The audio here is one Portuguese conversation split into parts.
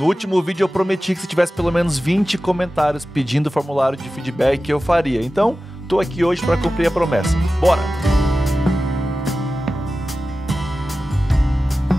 No último vídeo eu prometi que se tivesse pelo menos 20 comentários pedindo formulário de feedback eu faria. Então, tô aqui hoje para cumprir a promessa. Bora!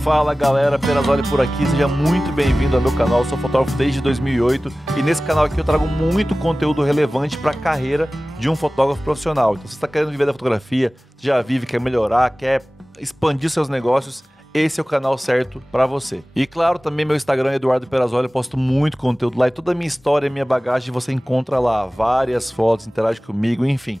Fala galera, Perazoli por aqui, seja muito bem-vindo ao meu canal, eu sou fotógrafo desde 2008 e nesse canal aqui eu trago muito conteúdo relevante para a carreira de um fotógrafo profissional. Então, se você está querendo viver da fotografia, já vive, quer melhorar, quer expandir seus negócios, esse é o canal certo para você. E claro, também meu Instagram, Eduardo Perazoli, eu posto muito conteúdo lá e toda a minha história, minha bagagem você encontra lá, várias fotos, interage comigo, enfim.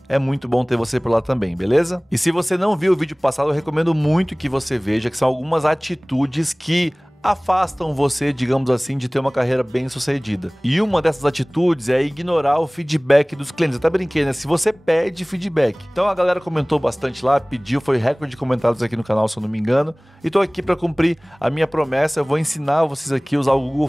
É muito bom ter você por lá também, beleza? E se você não viu o vídeo passado, eu recomendo muito que você veja, que são algumas atitudes que afastam você, digamos assim, de ter uma carreira bem sucedida. E uma dessas atitudes é ignorar o feedback dos clientes. Até brinquei, né? Se você pede feedback. Então a galera comentou bastante lá, pediu, foi recorde de comentários aqui no canal, se eu não me engano. E tô aqui para cumprir a minha promessa. Eu vou ensinar vocês aqui a usar o Google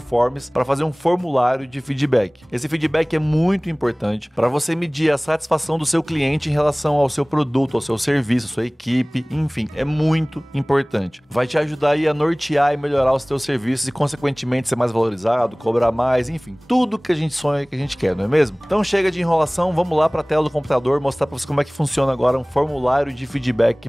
Forms para fazer um formulário de feedback. Esse feedback é muito importante para você medir a satisfação do seu cliente em relação ao seu produto, ao seu serviço, à sua equipe, enfim, é muito importante. Vai te ajudar aí a nortear e melhorar os teus serviços e, consequentemente, ser mais valorizado, cobrar mais, enfim, tudo que a gente sonha que a gente quer, não é mesmo? Então chega de enrolação, vamos lá para a tela do computador mostrar para você como é que funciona agora um formulário de feedback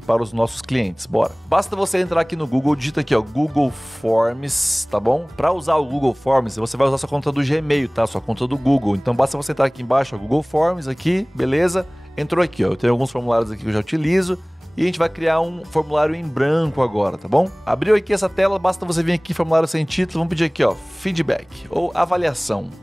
para os nossos clientes. Bora. Basta você entrar aqui no Google, digita aqui, ó, Google Forms, tá bom? Para usar o Google Forms, você vai usar sua conta do Gmail, tá? Sua conta do Google. Então basta você entrar aqui embaixo, ó, Google Forms aqui, beleza? Entrou aqui, ó. Eu tenho alguns formulários aqui que eu já utilizo e a gente vai criar um formulário em branco agora, tá bom? Abriu aqui essa tela, basta você vir aqui formulário sem título, vamos pedir aqui, ó, feedback ou avaliação.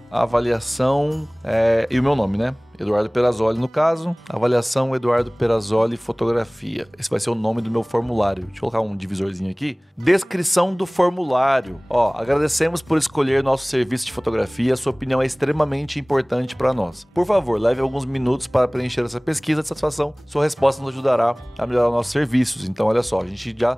Avaliação é, e o meu nome, né? Eduardo Perazoli no caso, avaliação Eduardo Perazoli fotografia. Esse vai ser o nome do meu formulário. Deixa eu colocar um divisorzinho aqui. Descrição do formulário. Ó, agradecemos por escolher nosso serviço de fotografia. Sua opinião é extremamente importante para nós. Por favor, leve alguns minutos para preencher essa pesquisa de satisfação. Sua resposta nos ajudará a melhorar nossos serviços. Então, olha só, a gente já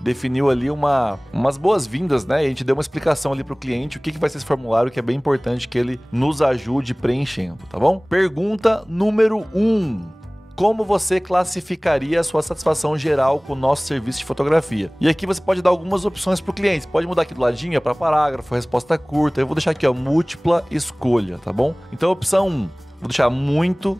definiu ali uma, umas boas-vindas, né? E a gente deu uma explicação ali para o cliente o que, que vai ser esse formulário, que é bem importante que ele nos ajude preenchendo, tá bom? Pergunta número 1. Um como você classificaria a sua satisfação geral com o nosso serviço de fotografia. E aqui você pode dar algumas opções para o cliente. pode mudar aqui do ladinho para parágrafo, resposta curta. Eu vou deixar aqui, ó, múltipla escolha, tá bom? Então, opção 1, vou deixar muito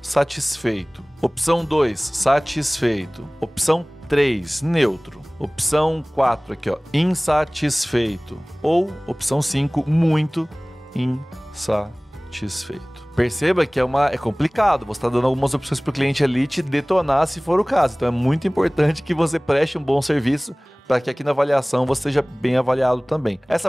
satisfeito. Opção 2, satisfeito. Opção 3, neutro. Opção 4 aqui, ó, insatisfeito. Ou opção 5, muito insatisfeito. Perceba que é, uma, é complicado, você está dando algumas opções para o cliente ali te detonar se for o caso. Então é muito importante que você preste um bom serviço para que aqui na avaliação você seja bem avaliado também. Essa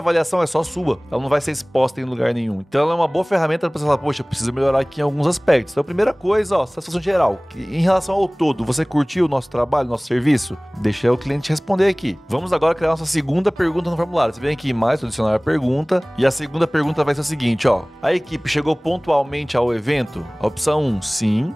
avaliação é só sua, ela não vai ser exposta em lugar nenhum. Então ela é uma boa ferramenta para você falar, poxa, preciso melhorar aqui em alguns aspectos. Então a primeira coisa, ó, satisfação geral. Em relação ao todo, você curtiu o nosso trabalho, nosso serviço? Deixa o cliente responder aqui. Vamos agora criar nossa segunda pergunta no formulário. Você vem aqui em mais, adicionar a pergunta, e a segunda pergunta vai ser a seguinte, ó. A equipe chegou pontualmente ao evento? A opção 1, sim.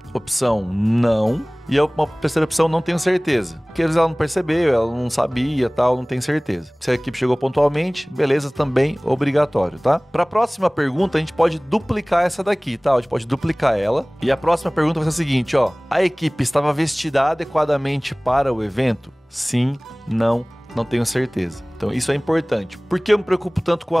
Opção não. E a terceira opção, não tenho certeza. Porque ela não percebeu, ela não sabia, tal, não tem certeza. Se a equipe chegou pontualmente, beleza, também obrigatório, tá? Para a próxima pergunta, a gente pode duplicar essa daqui, tá? A gente pode duplicar ela. E a próxima pergunta vai ser a seguinte, ó: a equipe estava vestida adequadamente para o evento? Sim, não, não tenho certeza. Então isso é importante. Por que eu me preocupo tanto com a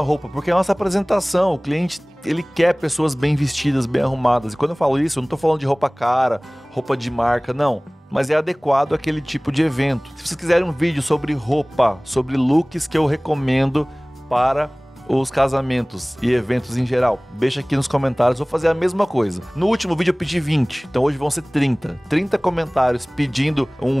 roupa? Porque é a nossa apresentação, o cliente ele quer pessoas bem vestidas, bem arrumadas. E quando eu falo isso, eu não estou falando de roupa cara, roupa de marca, não. Mas é adequado àquele tipo de evento. Se vocês quiserem um vídeo sobre roupa, sobre looks que eu recomendo para os casamentos e eventos em geral? Deixa aqui nos comentários, vou fazer a mesma coisa. No último vídeo eu pedi 20, então hoje vão ser 30. 30 comentários pedindo um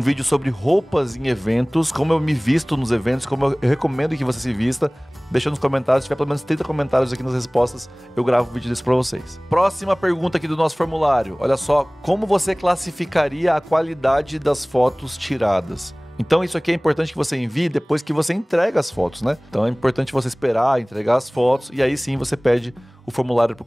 vídeo sobre roupas em eventos, como eu me visto nos eventos, como eu recomendo que você se vista. Deixa nos comentários, se tiver pelo menos 30 comentários aqui nas respostas, eu gravo um vídeo desse para vocês. Próxima pergunta aqui do nosso formulário. Olha só, como você classificaria a qualidade das fotos tiradas? Então isso aqui é importante que você envie depois que você entrega as fotos, né? Então é importante você esperar, entregar as fotos e aí sim você pede o formulário para o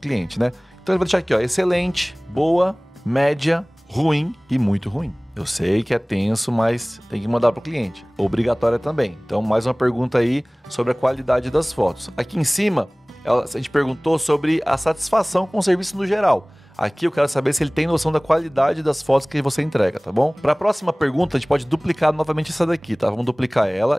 cliente, né? Então eu vou deixar aqui, ó, excelente, boa, média, ruim e muito ruim. Eu sei que é tenso, mas tem que mandar para o cliente. Obrigatória também. Então mais uma pergunta aí sobre a qualidade das fotos. Aqui em cima, a gente perguntou sobre a satisfação com o serviço no geral. Aqui eu quero saber se ele tem noção da qualidade das fotos que você entrega, tá bom? Para a próxima pergunta, a gente pode duplicar novamente essa daqui, tá? Vamos duplicar ela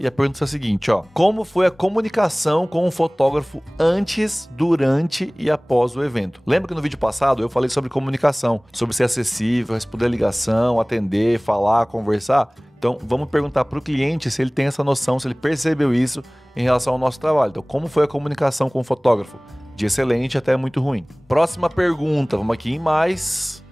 e a pergunta é a seguinte, ó: Como foi a comunicação com o fotógrafo antes, durante e após o evento? Lembra que no vídeo passado eu falei sobre comunicação, sobre ser acessível, responder ligação, atender, falar, conversar? Então, vamos perguntar para o cliente se ele tem essa noção, se ele percebeu isso em relação ao nosso trabalho. Então, como foi a comunicação com o fotógrafo? De excelente até muito ruim. Próxima pergunta, vamos aqui em mais.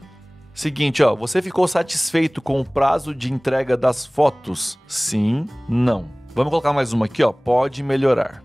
Seguinte, ó, você ficou satisfeito com o prazo de entrega das fotos? Sim, não. Vamos colocar mais uma aqui, ó. Pode melhorar.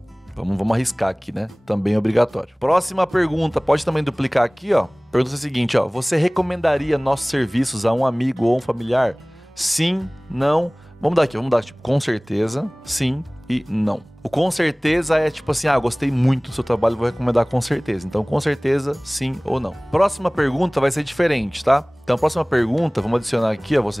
Vamos, vamos arriscar aqui, né? Também é obrigatório. Próxima pergunta, pode também duplicar aqui, ó. Pergunta é a seguinte, ó. Você recomendaria nossos serviços a um amigo ou um familiar? Sim, não. Vamos dar aqui, vamos dar tipo com certeza, sim e não. O com certeza é tipo assim, ah, gostei muito do seu trabalho, vou recomendar com certeza. Então, com certeza, sim ou não. Próxima pergunta vai ser diferente, tá? Então, próxima pergunta, vamos adicionar aqui, ó, você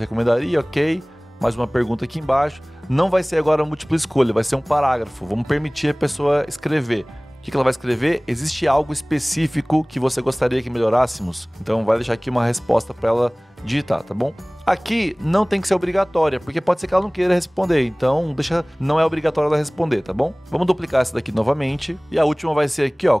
recomendaria, ok? Mais uma pergunta aqui embaixo. Não vai ser agora múltipla escolha, vai ser um parágrafo. Vamos permitir a pessoa escrever. O que ela vai escrever? Existe algo específico que você gostaria que melhorássemos? Então, vai deixar aqui uma resposta para ela digitar, tá bom? Aqui não tem que ser obrigatória, porque pode ser que ela não queira responder, então deixa, não é obrigatório ela responder, tá bom? Vamos duplicar essa daqui novamente. E a última vai ser aqui, ó,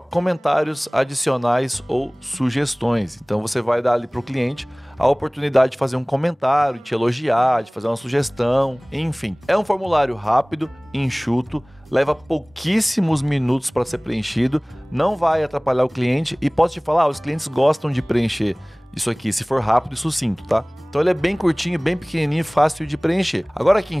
comentários adicionais ou sugestões. Então você vai dar ali para o cliente a oportunidade de fazer um comentário, de te elogiar, de fazer uma sugestão, enfim. É um formulário rápido, enxuto, leva pouquíssimos minutos para ser preenchido, não vai atrapalhar o cliente e posso te falar, os clientes gostam de preencher isso aqui, se for rápido e sucinto, tá? Então ele é bem curtinho, bem pequenininho fácil de preencher. Agora aqui em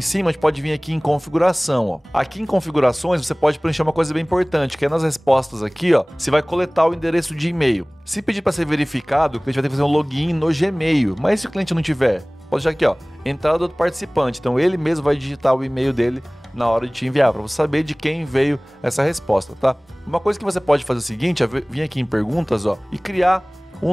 cima a gente pode vir aqui em configuração, ó. Aqui em configurações você pode preencher uma coisa bem importante, que é nas respostas aqui, ó, você vai coletar o endereço de e-mail. Se pedir para ser verificado, o cliente vai ter que fazer um login no Gmail. Mas se o cliente não tiver, pode deixar aqui, ó, entrada do participante. Então ele mesmo vai digitar o e-mail dele na hora de te enviar, para você saber de quem veio essa resposta, tá? Uma coisa que você pode fazer é o seguinte, é vir aqui em perguntas, ó, e criar um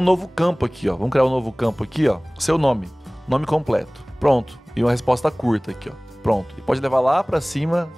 novo campo aqui, ó. Vamos criar um novo campo aqui, ó. Seu nome, nome completo. Pronto. E uma resposta curta aqui, ó. Pronto. E pode levar lá para cima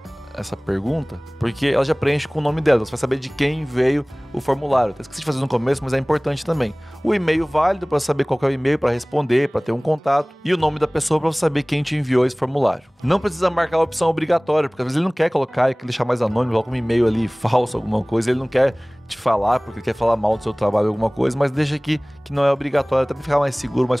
essa pergunta, porque ela já preenche com o nome dela. Você vai saber de quem veio o formulário. Eu esqueci de fazer no começo, mas é importante também. O e-mail válido para saber qual é o e-mail para responder, para ter um contato e o nome da pessoa para saber quem te enviou esse formulário. Não precisa marcar a opção obrigatória, porque às vezes ele não quer colocar, ele quer deixar mais anônimo, coloca um e-mail ali falso, alguma coisa, ele não quer te falar porque quer falar mal do seu trabalho alguma coisa, mas deixa aqui que não é obrigatório até para ficar mais seguro, mais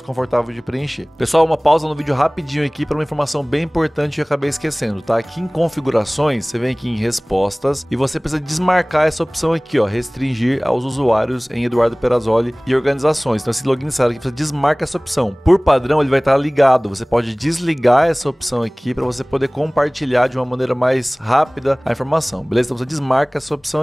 confortável de preencher. Pessoal, uma pausa no vídeo rapidinho aqui para uma informação bem importante que eu acabei esquecendo, tá? Aqui em configurações, você vem aqui em respostas e você precisa desmarcar essa opção aqui, ó, restringir aos usuários em Eduardo Perazoli e organizações. Então esse login aqui você desmarca essa opção. Por padrão, ele vai estar ligado. Você pode desligar essa opção aqui para você poder compartilhar de uma maneira mais rápida a informação, beleza? Então você desmarca essa opção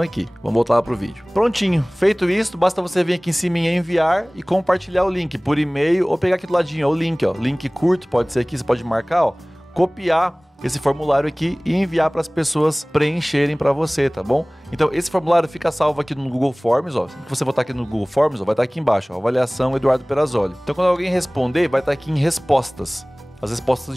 aqui. Vamos voltar lá pro vídeo. Prontinho, feito isso, basta você vir aqui em cima em enviar e compartilhar o link por e-mail ou pegar aqui do ladinho, ó, o link, ó, link curto, pode ser aqui, você pode marcar, ó, copiar esse formulário aqui e enviar para as pessoas preencherem para você, tá bom? Então esse formulário fica salvo aqui no Google Forms, ó. Se você botar aqui no Google Forms, ó, vai estar aqui embaixo, ó, avaliação Eduardo Perazoli. Então quando alguém responder, vai estar aqui em respostas as respostas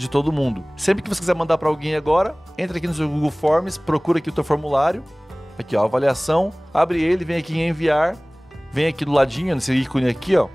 de todo mundo. Sempre que você quiser mandar para alguém agora, entra aqui no seu Google Forms, procura aqui o teu formulário Aqui, ó, avaliação. Abre ele, vem aqui em enviar. Vem aqui do ladinho, nesse ícone aqui, ó.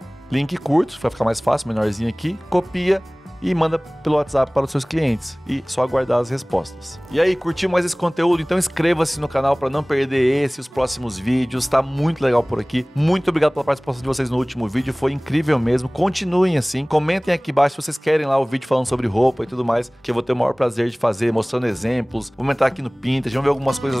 Link curto, vai ficar mais fácil, menorzinho aqui. Copia e manda pelo WhatsApp para os seus clientes e só aguardar as respostas. E aí, curtiu mais esse conteúdo? Então inscreva-se no canal para não perder esse os próximos vídeos. Tá muito legal por aqui. Muito obrigado pela participação de vocês no último vídeo, foi incrível mesmo. Continuem assim. Comentem aqui embaixo se vocês querem lá o vídeo falando sobre roupa e tudo mais, que eu vou ter o maior prazer de fazer, mostrando exemplos. Vou entrar aqui no Pinterest, vamos ver algumas coisas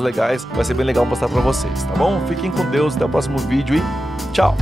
legais. Vai ser bem legal mostrar para vocês, tá bom? Fiquem com Deus, até o próximo vídeo e tchau!